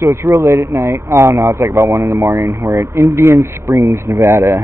So it's real late at night. Oh no, it's like about one in the morning. We're at Indian Springs, Nevada.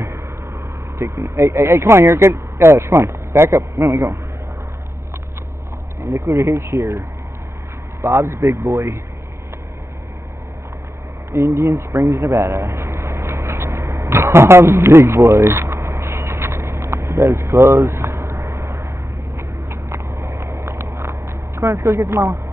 Taking. Hey, hey, hey, come on, you're good. Uh, come on, back up. Where I going? And look what it is here. Bob's Big Boy. Indian Springs, Nevada. Bob's Big Boy. That is closed. Come on, let's go get the mama.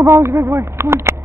Are, Bob's Big Boy. Come on.